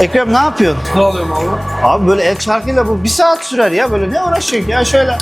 Ekrem ne yapıyorsun? Ne alıyorum abi? Abi böyle el çarkıyla bu bir saat sürer ya böyle ne uğraşıyorsun ya şöyle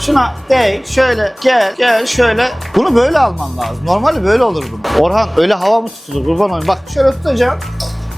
şuna değ şöyle gel gel şöyle bunu böyle alman lazım. Normalde böyle olur bu. Orhan öyle hava mı tutulur kurban olayım. Bak şöyle tutacaksın.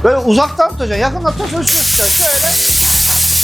Böyle uzaktan tutacaksın. Yakından tutacaksın şöyle tutacaksın. Şöyle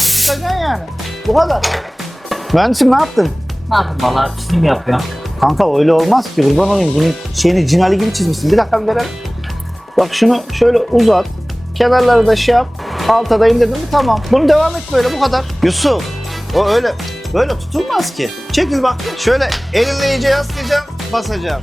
tutacaksın yani. Bu kadar. Mühendisim ne yaptın? Ne yapayım valla çizim yapıyorum. Kanka öyle olmaz ki kurban olayım. Bunun şeyini cinali gibi çizmişsin. Bir dakika bir verelim. Bak şunu şöyle uzat. Kenarları da şey yap. Alta da indirdin mi tamam. Bunu devam et böyle bu kadar. Yusuf o öyle böyle tutulmaz ki. Çekil bak. Şöyle elinle iyice yaslayacaksın basacaksın.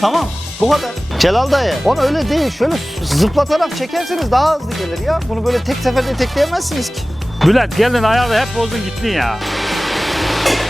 Tamam bu kadar. Celal dayı onu öyle değil. Şöyle zıplatarak çekerseniz daha hızlı gelir ya. Bunu böyle tek seferde tekleyemezsiniz ki. Bülent geldin ayarla hep bozdun gittin ya.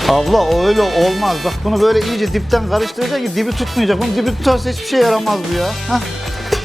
Abla o öyle olmaz. Bak bunu böyle iyice dipten karıştıracaksın ki dibi tutmayacak. Bunun dibi tutarsa hiçbir şey yaramaz bu ya. Hah.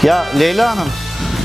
Ya Leyla Hanım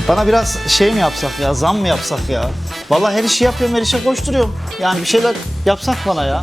bana biraz şey mi yapsak ya zam mı yapsak ya? Vallahi her işi yapıyorum her işe koşturuyorum. Yani bir şeyler yapsak bana ya.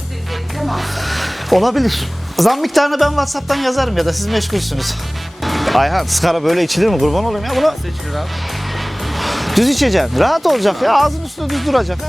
Olabilir. Zam miktarını ben Whatsapp'tan yazarım ya da siz meşgulsünüz. Ayhan sigara böyle içilir mi kurban olayım ya? Bunu Seçilir abi. düz içeceksin. Rahat olacak ya ağzın üstünde düz duracak ha.